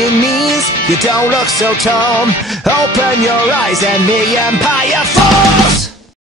your knees, you don't look so tall. Open your eyes and the empire falls.